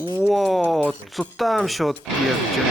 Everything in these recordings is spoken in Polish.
Ło, co tam się odpierdzie?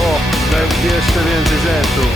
O, będzie jeszcze więcej zetu.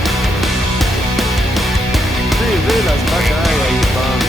Ty, wylaz, bagaja i pan.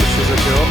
Co się zadziało?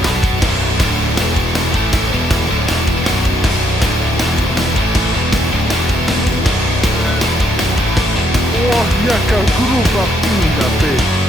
O, jaka gruba pinda, ty.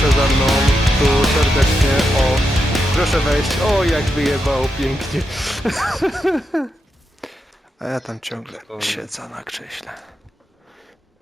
Proszę za mną, tu serdecznie, o, proszę wejść, o jak wyjebało pięknie. A ja tam ciągle siedzę na krześle.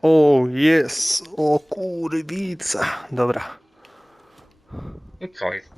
O, jest, o kurwica. Dobra, No co jest?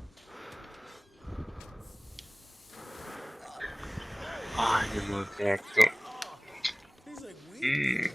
A, nie mogę, jak to... Mm.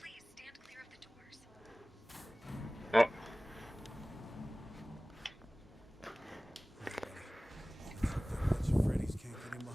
Please stand clear of the doors. O,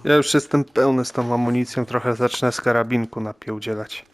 ja już jestem pełny z tą amunicją, trochę zacznę z karabinku napiełdzielać.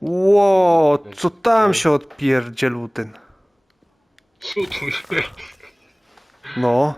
Ło, co tam się odpierdzielu ten? co tu się... No,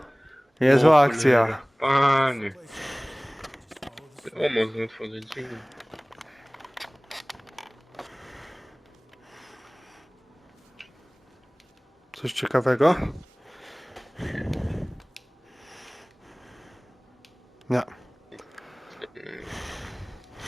niezła O, akcja. Panie. O, można otworzyć. Coś ciekawego? Nie.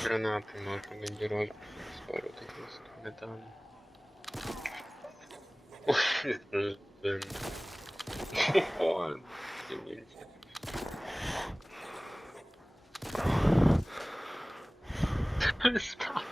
Granaty można będzie robić. Sporo tych jest metali. O, jeden. O, ale... Nie wiecie. To jest pa-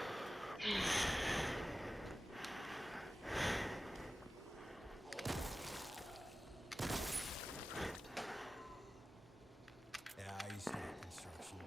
Yeah, I used to do construction.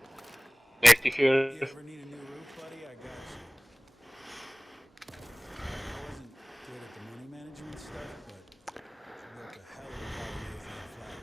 Jak ty się... You ever need a new roof, buddy? I got you. I wasn't good at the money management stuff, but I built a hell of a polyurethane flat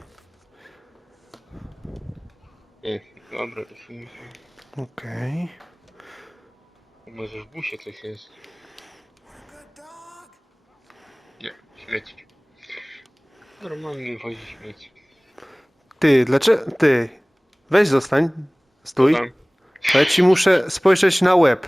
roof. O, Dobra, to się... Okej. Może w busie coś jest. Nie, śmieci. Normalnie wozi śmieci. Ty, dlaczego? Ty, weź zostań. Stój. Tam. Ja ci muszę spojrzeć na łeb.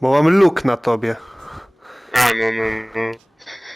Bo mam luk na tobie. A, no, no, no.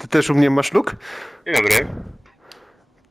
Ty też u mnie masz luk? Dzień dobry.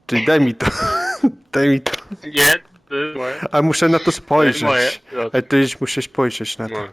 Czyli daj mi to. daj mi to. Nie, to jest moje. A muszę na to To jest spojrzeć. moje. Ale ty muszę spojrzeć na to. No.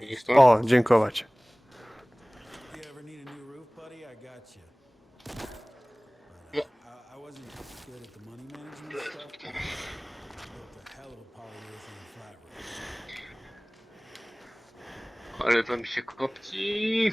Widzisz to? O, dziękować. you ever need a new roof, buddy? I got you. Yeah. I, I wasn't good at the money management stuff, but I built a hell of a polyurethane flat roof. Ale to mi się kopci.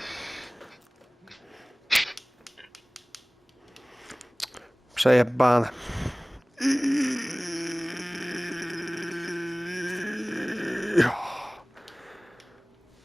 Przejebane.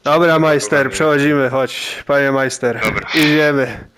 Dobra, majster, przechodzimy, chodź, panie majster. Dobra. Idziemy.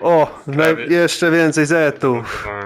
O, Prawie. jeszcze więcej zetów. A.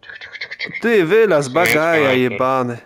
Czek, czek, czek, czek. Ty, wylaz, bagaja jebany.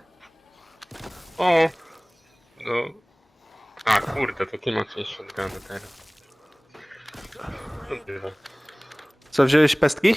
O! No. A, kurde, to ty masz jeszcze shotguna teraz. No bywa. Co, wziąłeś pestki?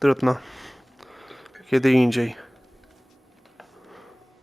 Trudno. Kiedy indziej.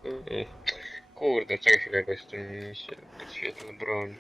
Mm. Kurde, czekaj chwilę, bo jeszcze mi się podświetla broń.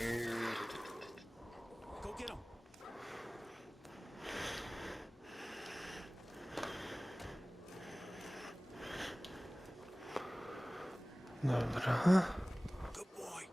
Mm, Dobra. Good boy.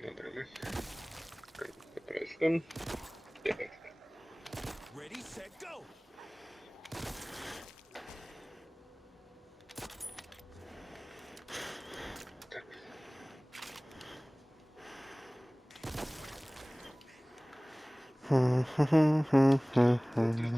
Dobra. Dobra, jestem.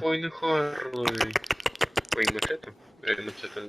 Fajny Harley. Oj, maczeta. Ej, maczeta.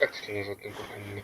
Jak się nazywa ten kochany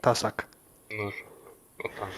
Tasak. nóż? O tam.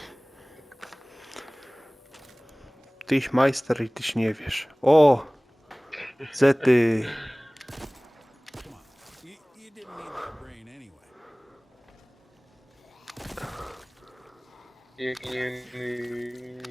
Tyś majster i tyś nie wiesz. O! Zety. Come on. You, you didn't need that brain anyway. Biegniemy.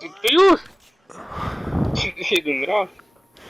Ty już! Jeden raz.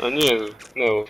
A nie, znowu.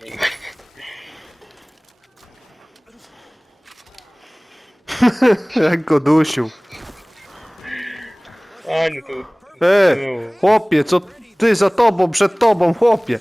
Jak go dusił. A nie, to... E! Chłopie, co ty za tobą, przed tobą, chłopie?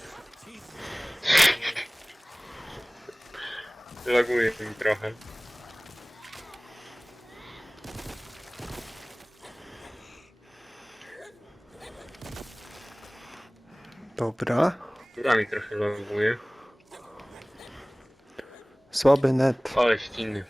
Laguje mi trochę. Dobra. Ja mi trochę laguje. Słaby net. Ale ściny.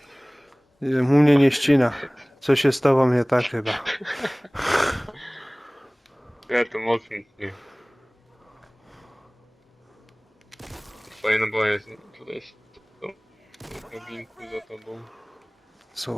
U mnie nie ścina. Coś jest z tobą nie tak chyba. Ja to mocno nie. Twoje naboje jest tutaj jest to. W drobinku za tobą. Co?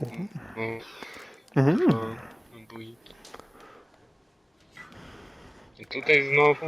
No, Mhm. no, nabójki. I tutaj znowu.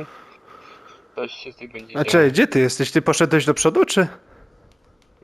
Coś się z tych będzie A działo. czekaj, gdzie ty jesteś? Ty poszedłeś do przodu, czy?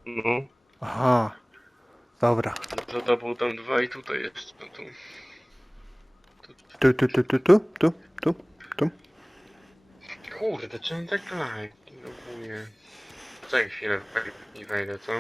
No, Aha. Dobra. za tobą tam dwa i tutaj jeszcze. No, tu. Tu, tu, tu, tu, tu, tu, tu, tu. Kurde, czemu tak lagi loguje? Czekaj chwilę i wejdę, co?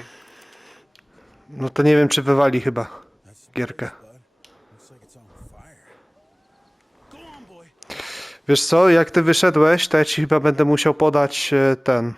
No to nie wiem, czy wywali chyba gierkę. bud. Looks like it's on fire. Go on, boy. Wiesz co, jak ty wyszedłeś, to ja ci chyba będę musiał podać e, ten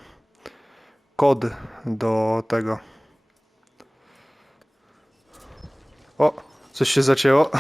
kod do tego. O, coś się zacięło.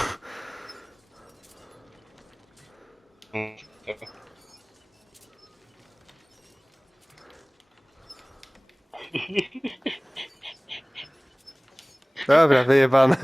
Dobra, wyjebane.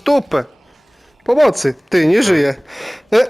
Dupę. Pomocy. Ty, nie żyje. E.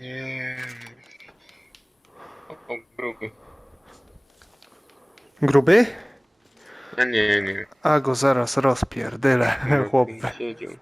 Nie. O, o gruby. Gruby? A nie, nie. A go zaraz rozpierdylę, Gruby chłopie. Siedział. Bud.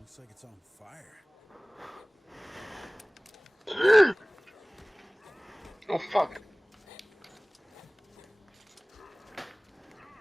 Looks like it's on fire. O fuck.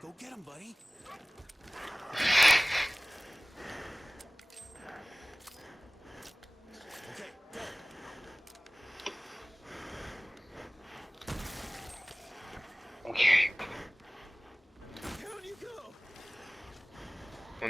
Go get him, buddy.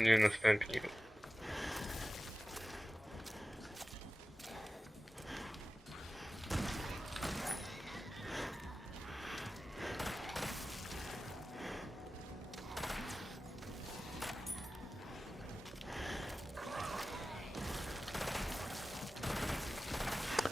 O nie, następnie.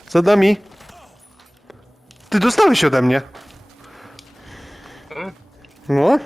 Za nami. Ty dostałeś ode mnie. Hmm? No?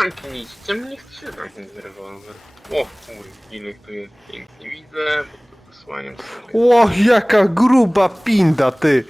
Zamknij, czemu nie się zamknąć rewolwer? O kurde, ile tu jest pięknie widzę, bo to wysłaniam sobie. Jaka gruba pinda, ty.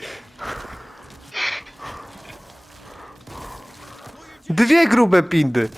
Dwie grube pindy.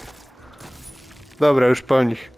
Dobra, już po nich.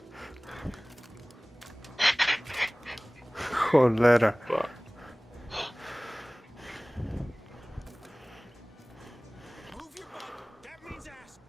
Cholera.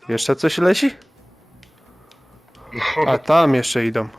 Jeszcze coś leci? A tam jeszcze idą.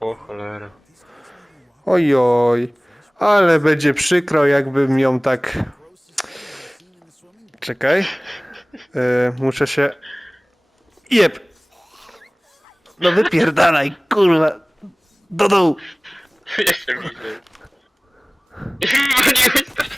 O Ojoj. Ale będzie przykro, jakbym ją tak... Czekaj. E, muszę się... Jeb! No wypierdalaj, kurwa! Do dołu! Jeszcze widzę. Wywaliłeś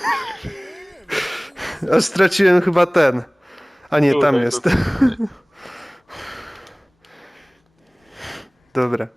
to. A straciłem chyba ten. A nie, tam Dobra, jest. Dobra.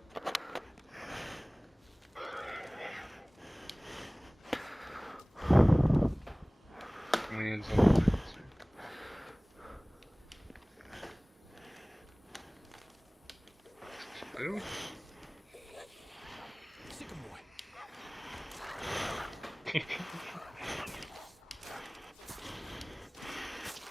No jedzą.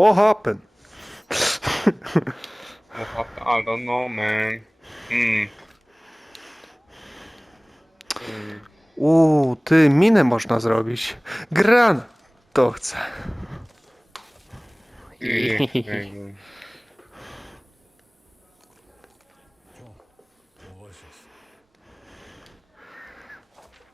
What happened? What happened? I don't know, man. Hmm. Uuu, ty, minę można zrobić. Gran! To chcę.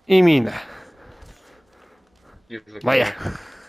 I minę. Jezu,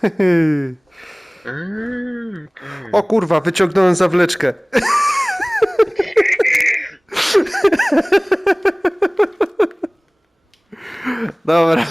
Moja. Mm, O kurwa, wyciągnąłem zawleczkę. Dobra,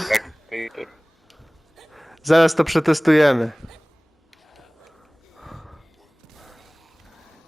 zaraz to przetestujemy.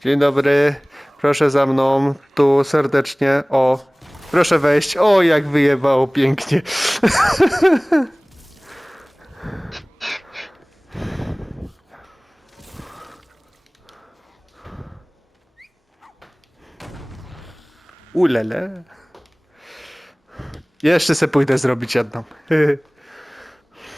Dzień dobry, proszę za mną, tu serdecznie, o, proszę wejść, o jak wyjebało pięknie. Ulele. Jeszcze se pójdę zrobić jedną.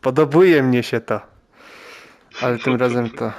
Podobuje mnie się to. Ale tym razem to.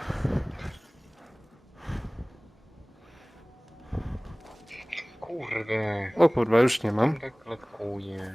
Kurde. O kurwa, już nie mam. Tak klatkuje.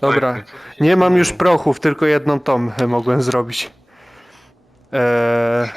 Dobra. Nie mam już prochów, tylko jedną e, mogłem zrobić. Eee,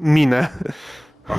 minę. O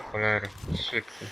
cholera, szybko.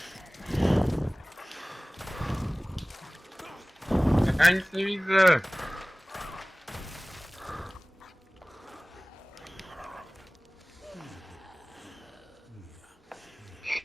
Ja nic nie widzę.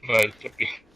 Weź, lepiej.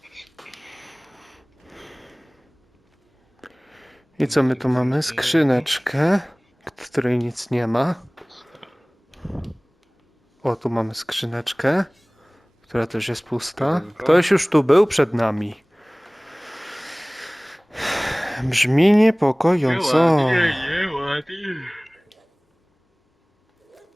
I co my tu mamy? Skrzyneczkę, w której nic nie ma. O, tu mamy skrzyneczkę, która też jest pusta. Ktoś już tu był przed nami. Brzmi niepokojąco.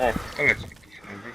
O, pistolet jakiś nowy.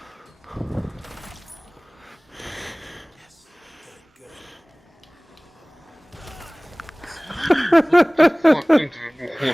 O, tym to wybuchło.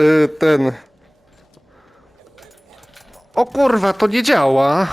Y, ten. O kurwa, to nie działa.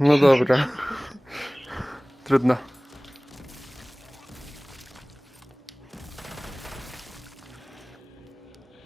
No dobra. Trudno.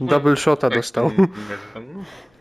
Double shota dostał.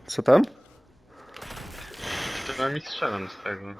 Co tam? Przynajmniej strzelam z tego.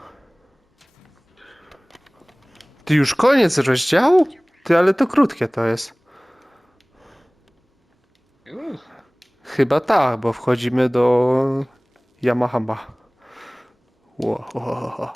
Ty już koniec rozdziału? Ty, ale to krótkie to jest. Chyba tak, bo wchodzimy do Yamahama. Ło, ho, ho, ho.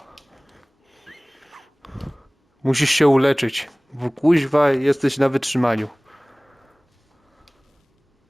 Musisz się uleczyć. Bo kuźwa jesteś na wytrzymaniu.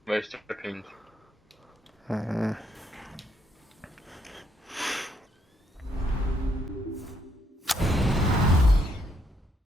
25. Mhm.